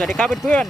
สวัสดีครับเพื่อน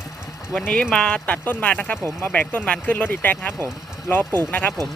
ๆ วันนี้มาตัดต้นมันนะครับผม มาแบกต้นมันขึ้นรถอีแท็กครับผม รอปลูกนะครับผม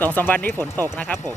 สองสามวันนี้ฝนตกนะครับผม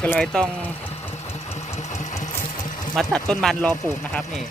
ก็เลยต้อง มาตัดต้นมันรอปลูกนะครับนี่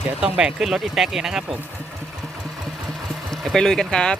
เดี๋ยวต้องแบกขึ้นรถอีแท็กเองนะครับผม เดี๋ยวไปลุยกันครับ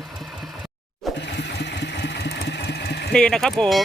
นี่นะครับผม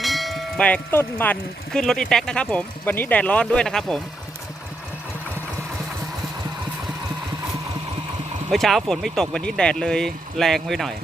แบกต้นมันขึ้นรถอีแท็กนะครับผม วันนี้แดดร้อนด้วยนะครับผม เมื่อเช้าฝนไม่ตกวันนี้แดดเลยแรงไว้หน่อย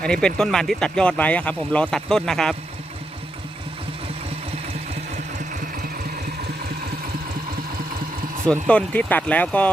อันนี้เป็นต้นมันที่ตัดยอดไว้ครับ ผมรอตัดต้นนะครับส่วนต้นที่ตัดแล้วก็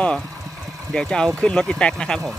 เดี๋ยวจะเอาขึ้นรถอีแท็กนะครับผม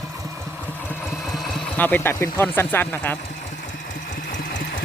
เอาไปตัดเป็นท่อนสั้น ๆนะครับ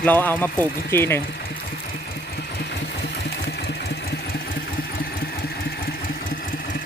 เราเอามาปลูกอีกทีหนึ่ง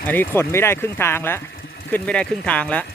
อันนี้ขนไม่ได้ครึ่งทางแล้ว ขึ้นไม่ได้ครึ่งทางแล้ว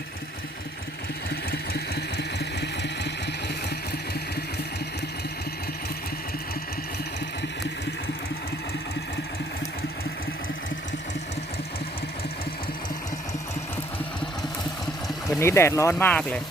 วันนี้แดดร้อนมากเลย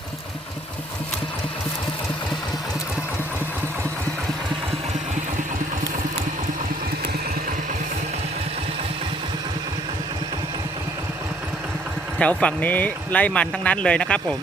ถวฝั่งนี้ไล่มันทั้งนั้นเลยนะครับผม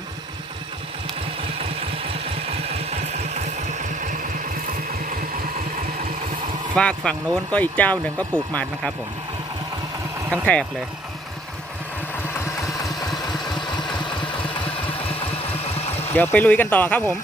ฝากฝั่งโน้นก็อีกเจ้าหนึ่งก็ปลูกมันนะครับผม ทั้งแถบเลย เดี๋ยวไปลุยกันต่อครับผม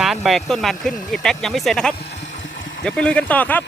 งานแบกต้นมันขึ้นอีแท็กยังไม่เสร็จนะครับ เดี๋ยวไปลุยกันต่อครับ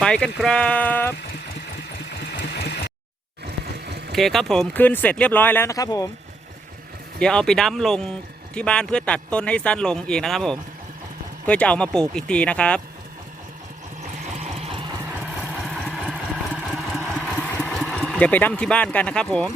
ไปกันครับ เคครับผมขึ้นเสร็จเรียบร้อยแล้วนะครับผม เดี๋ยวเอาไปดั้มลงที่บ้านเพื่อตัดต้นให้สั้นลงอีกนะครับผม เพื่อจะเอามาปลูกอีกทีนะครับเดี๋ยวไปดั้มที่บ้านกันนะครับผม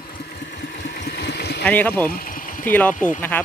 อันนี้ครับผมที่รอปลูกนะครับ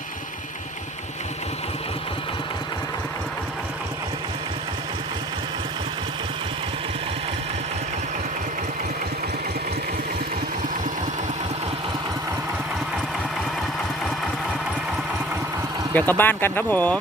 เดี๋ยวกลับบ้านกันครับผม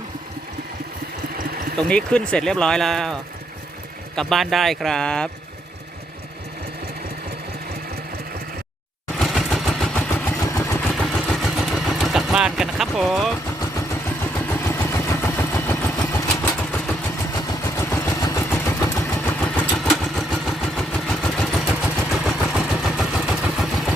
ตรงนี้ขึ้นเสร็จเรียบร้อยแล้ว กลับบ้านได้ครับกลับบ้านกันนะครับผม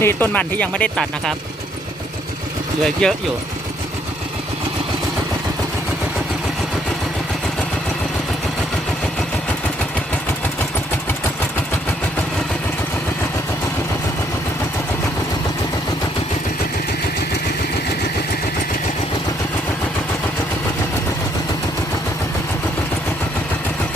นี่ต้นมันที่ยังไม่ได้ตัดนะครับ เหลือเยอะอยู่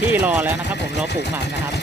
ที่รอแล้วนะครับ ผมรอปลูกมักนะครับ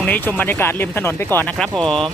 ช่วงนี้ชมบรรยากาศริมถนนไปก่อนนะครับผม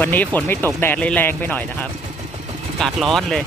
วันนี้ฝนไม่ตกแดดเลยแรงไปหน่อยนะครับ อากาศร้อนเลย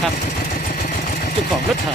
ผ่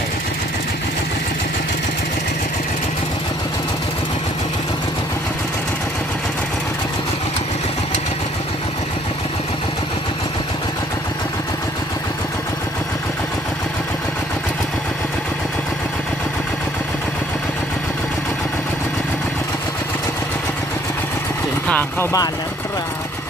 ถึงทางเข้าบ้านแล้วครับ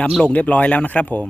ดำลงเรียบร้อยแล้วนะครับ ผม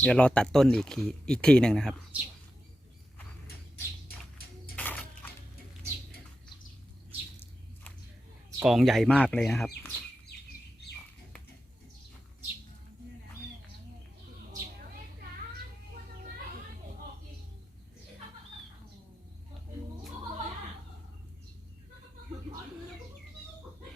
เดี๋ยวรอตัดต้นอีกทีอีกทีหนึ่งนะครับ กองใหญ่มากเลยนะครับ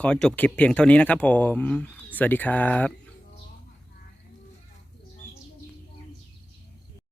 ขอจบคลิปเพียงเท่านี้นะครับผม สวัสดีครับ